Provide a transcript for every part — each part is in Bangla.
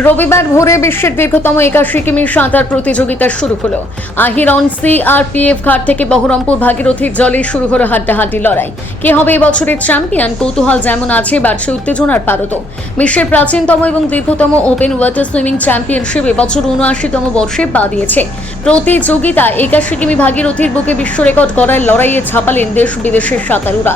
রবিবার ভোরে বিশ্বের দীর্ঘতম একাশি কিমি সাঁতার প্রতিযোগিতা শুরু হলো। আহিরন সিআরপিএফ ঘাট থেকে বহরমপুর ভাগীরথীর জলে শুরু হলো হাড্ডাহাড্ডি লড়াই। কে হবে এবছরের চ্যাম্পিয়ন? কৌতূহল যেমন আছে, বাড়ছে উত্তেজনার পারত বিশ্বের প্রাচীনতম এবং দীর্ঘতম ওপেন ওয়াটার সুইমিং চ্যাম্পিয়নশিপ এবছর উনআশিতম বর্ষে পা দিয়েছে। প্রতিযোগিতা একাশি কিমি ভাগীরথীর বুকে বিশ্ব রেকর্ড করার লড়াইয়ে ঝাঁপালেন দেশ বিদেশের সাঁতারুরা।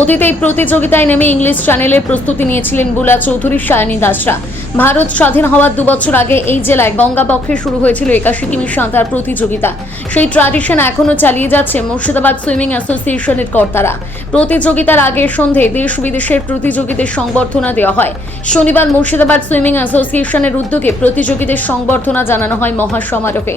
অতীতে এই প্রতিযোগিতায় নেমে ইংলিশ চ্যানেলের প্রস্তুতি নিয়েছিলেন বুলা চৌধুরী, সায়নী দাসরা। ভারত স্বাধীন হওয়ার দু বছর আগে এই জেলায় গঙ্গাবক্ষে শুরু হয়েছিল একাশি কিমি সাঁতার প্রতিযোগিতা। সেই ট্র্যাডিশন এখনও চালিয়ে যাচ্ছে মুর্শিদাবাদ সুইমিং অ্যাসোসিয়েশনের কর্তারা। প্রতিযোগিতার আগে সন্ধে দেশ বিদেশের প্রতিযোগীদের সংবর্ধনা দেওয়া হয়। শনিবার মুর্শিদাবাদ সুইমিং অ্যাসোসিয়েশনের উদ্যোগে প্রতিযোগীদের সংবর্ধনা জানানো হয় মহাসমারোহে।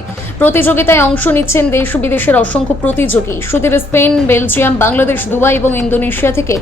প্রতিযোগিতায় অংশ নিচ্ছেন দেশ বিদেশের অসংখ্য প্রতিযোগী। সুদের স্পেন, বেলজিয়াম, বাংলাদেশ, দুবাই এবং ইন্দোনেশিয়া থেকে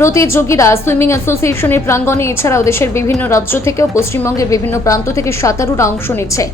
প্রতিযোগীরা সুইমিং অ্যাসোসিয়েশনের প্রাঙ্গণে, এছাড়াও দেশের বিভিন্ন রাজ্য থেকেও পশ্চিমবঙ্গের বিভিন্ন প্রান্ত থেকে সাঁতারুরা অংশ নিচ্ছে।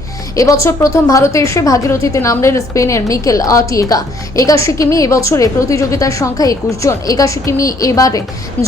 এবছর প্রথম ভারতে এসে ভাগীরথীতে নামলেন স্পেনের মিকেল আটিয়েগা একাশি কিমি এবছরে প্রতিযোগিতার সংখ্যা একুশ জন। একাশি কিমি এবারে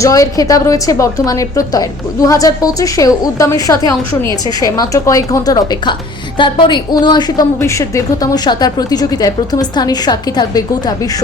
জয়ের খেতাব রয়েছে বর্ধমানের প্রত্যয়ের। দু হাজার পঁচিশেও উদ্যমের সাথে অংশ নিয়েছে সে মাত্র কয়েক ঘণ্টার অপেক্ষা। তারপরে উনআশিতম বিশ্বের দীর্ঘতম সাঁতার প্রতিযোগিতায় প্রথম স্থানের সাক্ষী থাকবে গোটা বিশ্ব।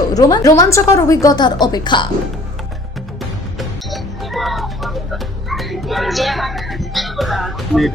রোমাঞ্চকর অভিজ্ঞতার অপেক্ষা। नीट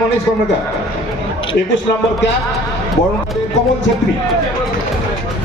মনীষ কর্মকার। একুশ নম্বর বরণের কমল ছেত্রী।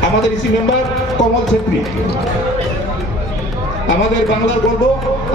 আমাদের ইসি মেম্বার কমল ছেত্রী। আমাদের বাংলার গর্ব,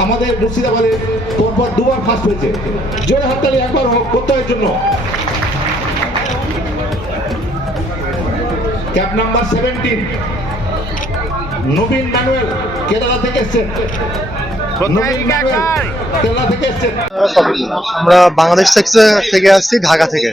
আমাদের মুর্শিদাবাদে পরপর দুবার ফার্স্ট হয়েছে। জোরে হাততালি একবার হোক, প্রত্যয়ের জন্য। Cap number seventeen Nabin Manuel, Kerala থেকে এসছেন। আমরা বাংলাদেশ থেকে থেকে আসছি ঢাকা থেকে।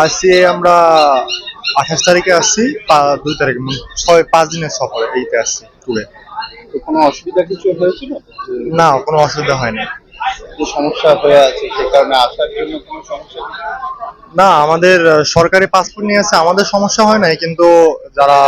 আসছি আমরা আঠাশ তারিখে আসছি দুই তারিখে মানে ছয় পাঁচ দিনের সফরে এইতে আসছি ট্যুরে কোনো অসুবিধা কিছু হয়েছিল? না কোনো অসুবিধা হয়নি। সমস্যা হয়ে আছে সে কারণে আসার জন্য কোনো সমস্যা না আমাদের সরকারি পাসপোর্ট নিয়ে আসছে আমাদের সমস্যা হয় নাই কিন্তু যারা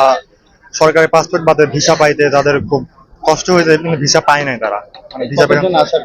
সরকারি পাসপোর্ট বাদে ভিসা পাইতে তাদের খুব কষ্ট হয়ে যায় কিন্তু ভিসা পায় নাই তারা। মানে ভিসা কথা? ছিল?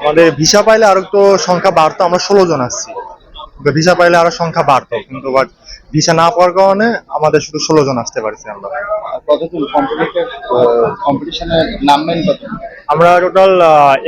আমাদের ভিসা পাইলে আরও তো সংখ্যা বাড়তো আমরা ষোলো জন আসছি ভিসা পাইলে আরও সংখ্যা বাড়তো কিন্তু বাট ভিসা না পাওয়ার কারণে আমাদের শুধু ষোলো জন আসতে পারছি আমরা। আমরা টোটাল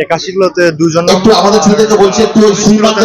একাশি কিলোতে দুজন একটু আমাদের ছেলেদেরকে বলছি একটু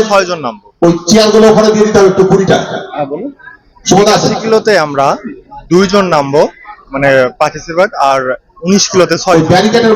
ছয় জন নামবো। ওই চেয়ারগুলো ওখানে দিয়ে দিতে হবে একটু কুড়িটা। হ্যাঁ বলুন। আশি কিলোতে আমরা দুইজন নামবো মানে পার্টিসিপেট আর উনিশ কিলোতে ছয় জন। ব্যারিকেডের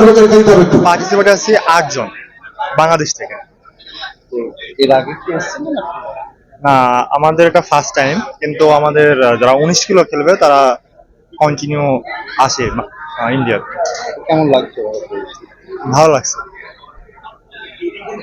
গুলোকে দিতে হবে একটু। পার্টিসিপেট আছে আটজন বাংলাদেশ থেকে। এর আগে কি আসছেন না? না আমাদের এটা ফার্স্ট টাইম কিন্তু আমাদের যারা উনিশ কিলো খেলবে তারা কন্টিনিউ আসে ইন্ডিয়াতে কেমন লাগছে ভালো লাগছে।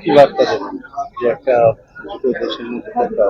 কি বার্তা দেবেন? যে একটা দেশের মধ্যে একটা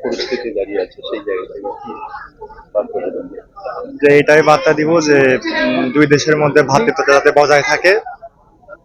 পরিস্থিতি দাঁড়িয়ে আছে সেই জায়গা থেকে যে এটাই বার্তা দিব যে দুই দেশের মধ্যে ভ্রাতৃত্বটা যাতে বজায় থাকে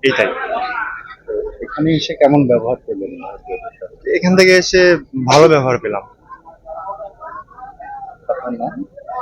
এইটাই। এখানে এসে কেমন ব্যবহার করলেন? এখান থেকে এসে ভালো ব্যবহার পেলাম।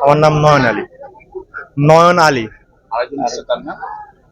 আমার নাম নয়ন আলী। নয়ন আলী।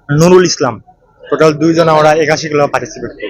নুরুল ইসলাম। টোটাল দুইজন আমরা একাশি কিলো পার্টিসিপেট করি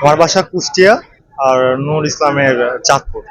আমার বাসা কুষ্টিয়া। আর নুরুল ইসলামের চাঁদপুর।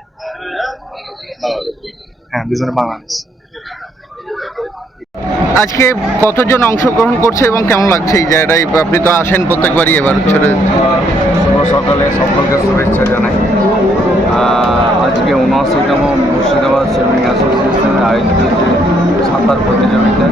বাংলাদেশ হ্যাঁ দুজনে বাংলাদেশ। আজকে কতজন অংশগ্রহণ করছে এবং কেমন লাগছে এই জায়গাটায়? আপনি তো আসেন প্রত্যেকবারই এবার ছেড়ে শুভ সকালে সকলকে শুভেচ্ছা জানাই। আহ, আজকে উনআশিতম মুর্শিদাবাদ সুইমিং অ্যাসোসিয়েশনের আয়োজিত যে সাঁতার প্রতিযোগিতা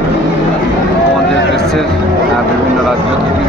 আমাদের দেশের বিভিন্ন রাজ্য থেকে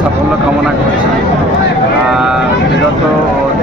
সাফল্য কামনা করছি। আর বিগত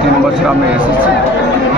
তিন বছর আমি এসেছি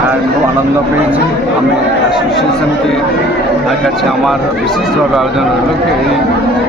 আর খুব আনন্দ পেয়েছি। আমি অ্যাসোসিয়েশনকে কাছে আমার বিশেষভাবে আয়োজন রইল এই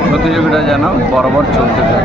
প্রতিযোগিতা যেন বরাবর চলতে থাকে।